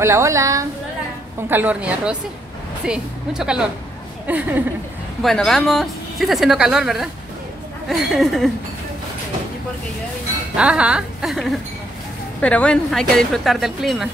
Hola, hola. Con calor, niña Rosy. Sí, mucho calor. bueno, vamos. Sí está haciendo calor, ¿verdad? Sí, porque llueve. Ajá. Pero bueno, hay que disfrutar del clima. Me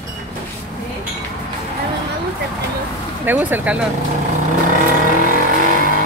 gusta el calor. ¿Le gusta el calor?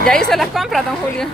¿Ya hizo las compras, don Julio?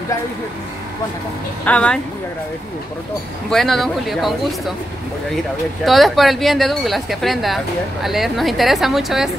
Ah, va. Muy agradecido por todo. Bueno, don Julio, con gusto. Voy a ir a ver Todo es por el bien de Douglas, que aprenda a leer. Nos interesa mucho eso.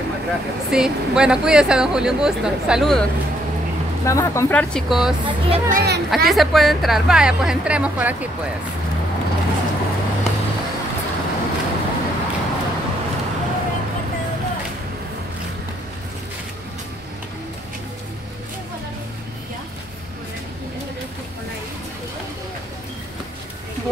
Sí, bueno, cuídese, don Julio, un gusto. Saludos. Vamos a comprar, chicos. Aquí se puede entrar. Vaya, pues entremos por aquí, pues.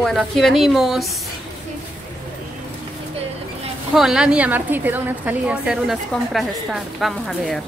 Bueno, aquí venimos con la niña Martita y don Neftalí a hacer unas compras de Star. Vamos a ver.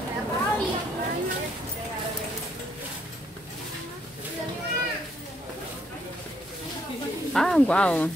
Ah, wow.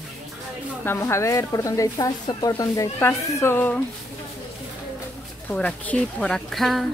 Vamos a ver por dónde hay paso, por dónde hay paso. Por aquí, por acá.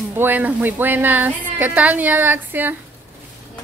Buenas, muy buenas. ¿Qué tal, niña Daxia?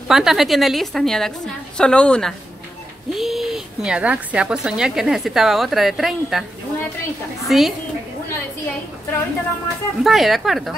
¿Cuántas me tiene listas, niña Daxia? Solo una. ¡Ih! Niña Daxia, pues soñé que necesitaba otra de 30. Una de 30. ¿Sí? Una decía ahí. Pero ahorita vamos a hacer. Vaya, de acuerdo.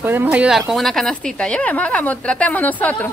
Podemos ayudar con una canastita. Llevemos, hagamos, tratemos nosotros.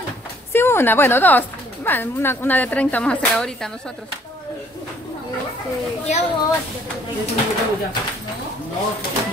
Sí, una, bueno, dos. Bueno, una, una de 30 vamos a hacer ahorita nosotros.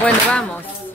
Bueno, vamos.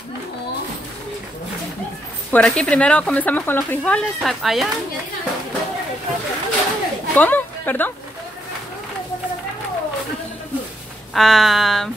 Por aquí primero comenzamos con los frijoles. Allá. ¿Cómo? Perdón. Ah,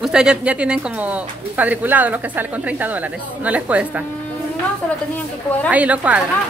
ustedes ya, ya tienen como cuadriculado lo que sale con 30 dólares. No les cuesta. No, solo tenían que cuadrar. Ahí lo cuadran. Ajá.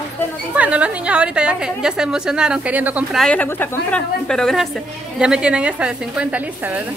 Bueno, los niños ahorita ya, que, ya se emocionaron queriendo comprar. A ellos les gusta comprar. Pero gracias. Ya me tienen esta de 50 lista, ¿verdad?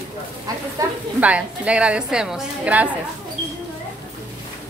Aquí está. Vaya, le agradecemos. Gracias.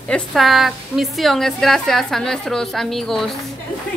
Esta misión es gracias a nuestros amigos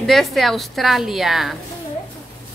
desde Australia.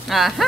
Ajá.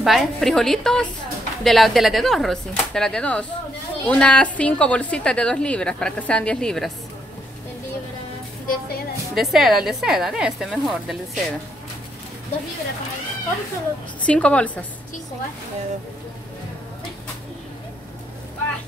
Vaya, frijolitos de la, de las de dos, Rosy. De las de dos. Unas cinco bolsitas de dos libras para que sean 10 libras. De seda. De seda, el de seda, de este mejor, del de seda. Dos libras con. Cinco bolsas. Cinco, va. Ah,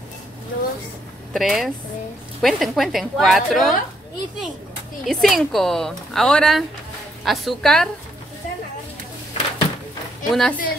Dos, Tres. tres, Cuenten, cuenten. Cuatro. y cinco. Sí. Y cinco. Ahora, azúcar. Este unas- es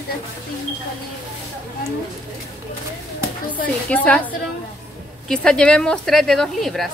Sí, quizás. Quizás llevemos tres de dos libras.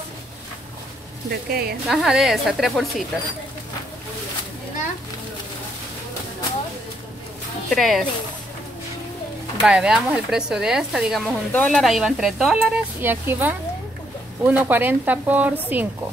¿De qué? Ajá, de esas, tres bolsitas. Una, Tres. Vaya, veamos el precio de esta. Digamos un dólar. Ahí van tres dólares. Y aquí va 1.40 por 5.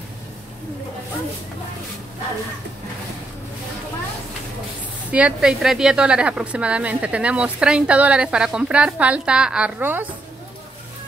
Siete y tres, 10 dólares aproximadamente. Tenemos 30 dólares para comprar. Falta arroz.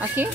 Aquí.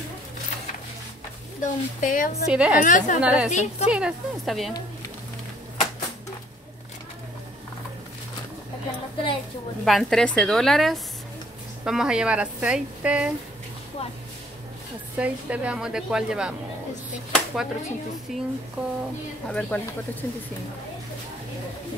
Don Pedro. Sí, de. San Una de esas. Sí, de esas. Está bien. Van 13 dólares. Vamos a llevar aceite. ¿Cuál? Aceite, veamos de cuál llevamos. Este. 485. A ver cuál es el 485.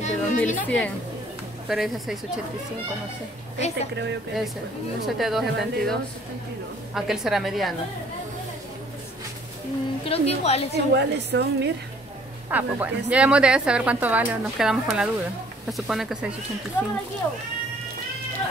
El de 2100. Pero ese es 685, no sé. Este creo yo Ese, ese es de 272. Aquel será mediano. Mm, Creo que iguales son. Iguales son, mira. Ah, pues bueno. Llevemos de ese a ver cuánto vale. Nos quedamos con la duda. Se supone que es 685.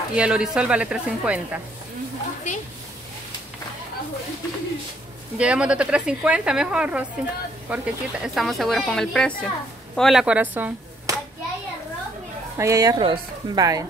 Y el orisol vale 350. Sí. Llevemos de otro 350 mejor, Rosy. Porque aquí estamos seguros con el precio. Hola, corazón. Aquí hay arroz. Ahí hay arroz. Vaya.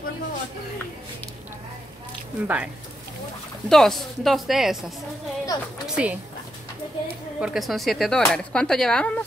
Por favor. Vaya. Dos, dos de esas. Dos. Sí. Porque son 7 dólares. ¿Cuánto llevábamos?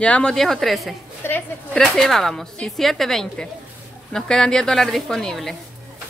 ¿Llevamos 10 o 13? Trece. 13 llevábamos. Y 7, 20. Nos quedan 10 dólares disponibles.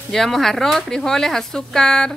Llevamos arroz, frijoles, azúcar,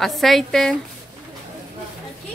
aceite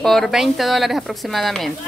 por 20 dólares aproximadamente.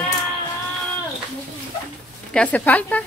¿Qué hace falta?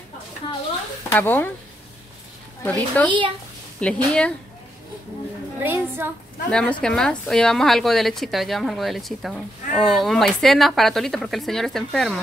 Jabón, huevitos, Lejía, lejía. rinzo. Veamos qué más. O llevamos algo de lechita, llevamos algo de lechita. O, o maicena para Tolito porque el señor está enfermo.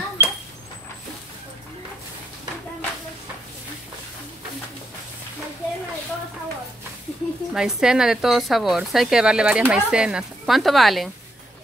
Maicena de todo sabor. O sea, hay que llevarle varias maicenas. ¿Cuánto valen?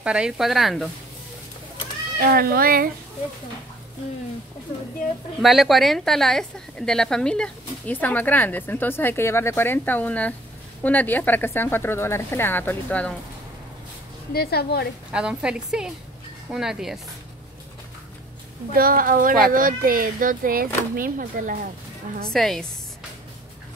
Para ir cuadrando. Ah, no es. Vale 40 la esa de la familia y están más grandes. Entonces hay que llevar de 40 a una, unas 10 para que sean 4 dólares. que le dan a Tolito a don, De sabores. a don Félix? Sí, unas 10. Dos, ahora Cuatro. dos de, dos de esas mismas de las. Ajá. 6,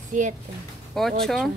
Siete. 8,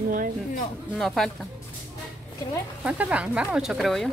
Nueve. No. no falta. ¿Cuántas van? Van 8 creo yo.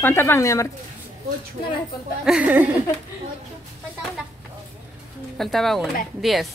¿Cuántas van, Niña Martín? Ocho. No contar. Ocho. Falta una. Faltaba una. 10.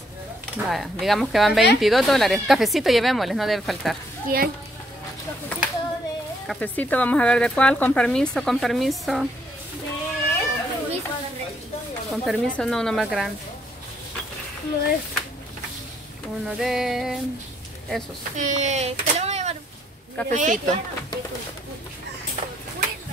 Vaya, digamos que van 22 dólares. Cafecito llevémosles, no debe faltar. ¿Qué hay? Cafecito de. Cafecito, vamos a ver de cuál. Con permiso, con permiso. Con permiso, no, uno más grande. No es. Uno de esos. Eh, ¿Qué le van a llevar? Cafecito.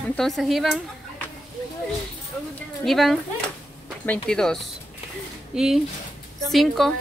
Entonces iban, iban 22 y 5,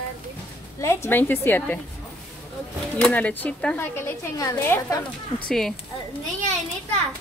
Leche. 27 y una lechita. Para que le echen a. Sí, Niña, Anita.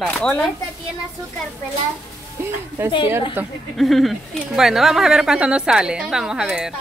va. Hola, Esta tiene azúcar pelada. es cierto. Bueno, vamos a ver cuánto nos sale. Vamos a ver.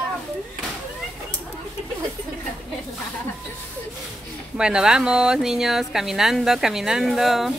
Bueno, vamos, niños, caminando, caminando,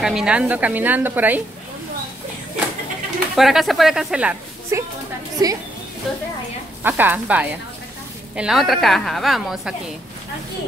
caminando, caminando por ahí. Por acá se puede cancelar. ¿Sí? ¿Sí? Acá, vaya. En la otra caja, vamos aquí.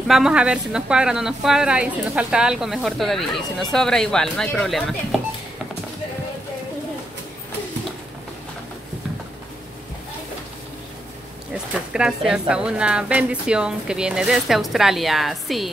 Vamos a ver si nos cuadra o no nos cuadra y si nos falta algo, mejor todavía. Y si nos sobra, igual, no hay problema. Esto es gracias a una bendición que viene desde Australia. Sí,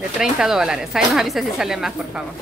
de 30 dólares. Ahí nos avisa si sale más, por favor.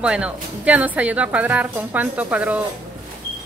Bueno, ya nos ayudó a cuadrar con cuánto cuadró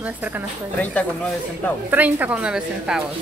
nuestra canasta. 30 con 9 centavos. 30 con 9 centavos.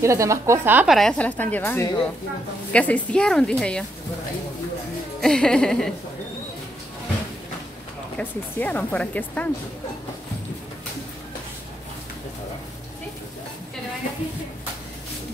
Y las demás cosas, ah, para allá se la están llevando. ¿Qué se hicieron? Dije yo. ¿Qué se hicieron? Por aquí están.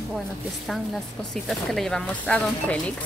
Bueno, aquí están las cositas que le llevamos a don Félix.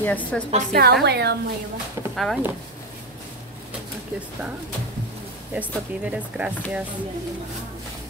Y a su esposita. Bueno, vamos a llevar. Ah, vaya. Aquí está. Estos víveres, gracias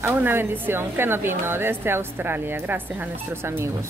a una bendición que nos vino desde Australia, gracias a nuestros amigos.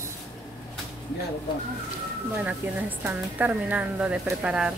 Bueno, aquí nos están terminando de preparar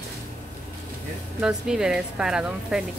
los víveres para don Félix.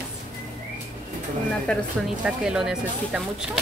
Una personita que lo necesita mucho.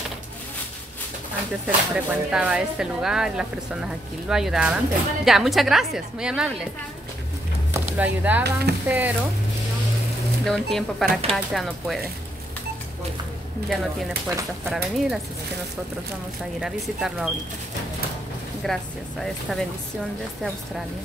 Antes él frecuentaba este lugar y las personas aquí lo ayudaban. Ya, muchas gracias, muy amable. Lo ayudaban, pero de un tiempo para acá ya no puede. Ya no tiene fuerzas para venir, así que nosotros vamos a ir a visitarlo ahorita. Gracias a esta bendición desde Australia.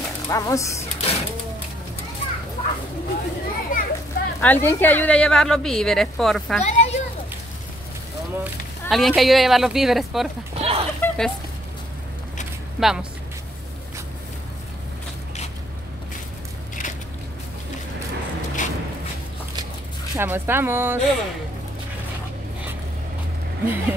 Bueno, vamos. Alguien que ayude a llevar los víveres, porfa. Alguien que ayude a llevar los víveres, porfa. Pues, vamos. Vamos, vamos.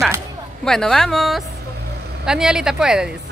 Va. Bueno, vamos. Danielita puede, dice.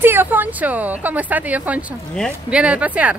Tío Foncho, ¿cómo está tío Foncho? Bien. ¿Viene de pasear?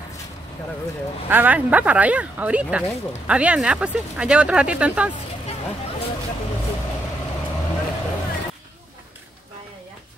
Ah, va, va para allá, ahorita. No vengo. Ah, viene, ah, pues sí. Allá otro ratito entonces.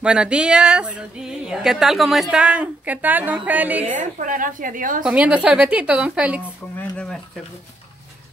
Buenos días. Buenos días. ¿Qué tal, cómo están? ¿Qué tal, don Félix? Bien, por la gracia de Dios. Comiendo sorbetito, don Félix. No, comiéndome este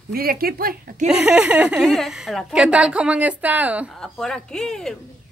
Mire aquí pues, aquí, aquí a la ¿Qué tal? ¿Cómo han estado? Ah, Por aquí,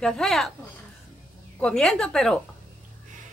que sea, comiendo pero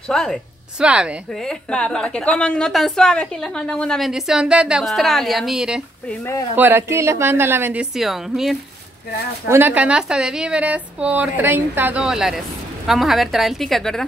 suave. Suave. Sí. Va, para que coman no tan suave, aquí les mandan una bendición desde Vaya. Australia, mire. Primera. Por aquí les mandan la bendición, mire. Gracias. Una canasta de víveres por 30 dólares. Vamos a ver, trae el ticket, ¿verdad?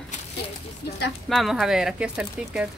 Aquí está. Vamos a ver, aquí está el ticket.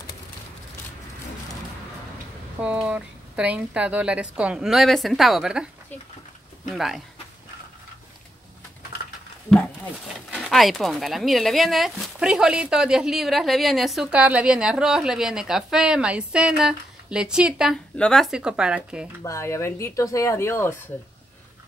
Por 30 dólares con 9 centavos, ¿verdad? Sí. Vaya. Vale, ahí póngala. Mire, le viene frijolito, 10 libras, le viene azúcar, le viene arroz, le viene café, maicena, lechita, lo básico para que... Vaya, bendito sea Dios.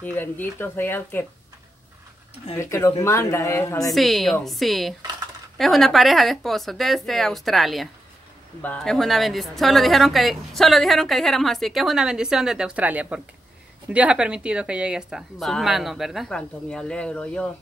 Y bendito sea el que, el que los manda esa Sí, bendición. sí. Es una pareja de esposos desde Australia. Vaya, Es una bendición. Solo dijeron que solo dijeron que dijéramos así, que es una bendición desde Australia porque Dios ha permitido que llegue hasta sus manos, ¿verdad? Cuánto me alegro yo.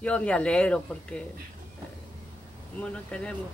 Yo me alegro porque eh, como no tenemos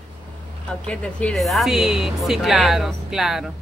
a quién decirle darle. Sí, o sí, claro, claro.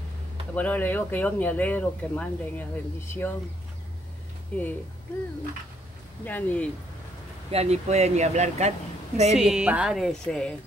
Bueno, le digo que yo me alegro que manden esa bendición. Y mm, ya ni, ya ni puede ni hablar Katy. Sí. Parece.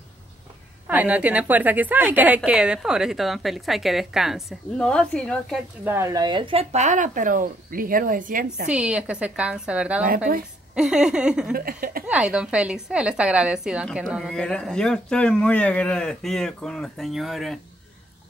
Ay, no tiene fuerza, quizás hay que se quede, pobrecito don Félix, hay que descanse. No, sino es que la- la- él se para, pero ligero se sienta. Sí, es que se cansa, ¿verdad, don pues. Félix? Ay, don Félix, él está agradecido, aunque no, no traer. Yo estoy muy agradecido con los señores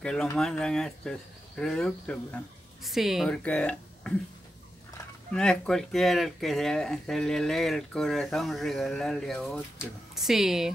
que lo mandan a estos productos, ¿verdad? Sí, porque no es cualquiera el que se, se le alegra el corazón regalarle a otro. sí.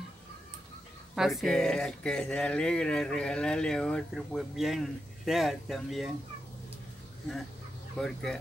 Así Porque es. el que se alegra de regalarle a otro, pues bien sea también. ¿no? Porque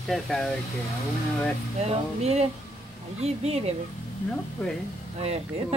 usted sabe que uno es pobre. mire, allí mire. No, pues.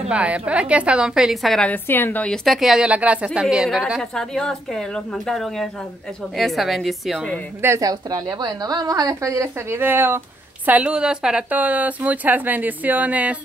Vaya, pero aquí está don Félix agradeciendo y usted que ya dio las gracias Sí, también, ¿verdad? gracias a Dios que los mandaron esas, esos Esa víveres. bendición Sí. desde Australia. Bueno, vamos a despedir este video. Saludos para todos, muchas bendiciones.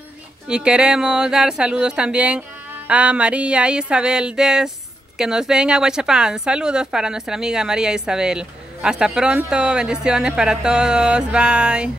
Y queremos dar saludos también a María Isabel des que nos ven a Huachapán. Saludos para nuestra amiga María Isabel. Hasta pronto, bendiciones para todos. Bye.